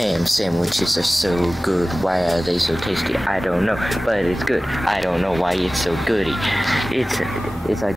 Ham sandwiches are so good. Why are they so tasty? I don't know, but it's good. I don't know why it's so goody. It's it's like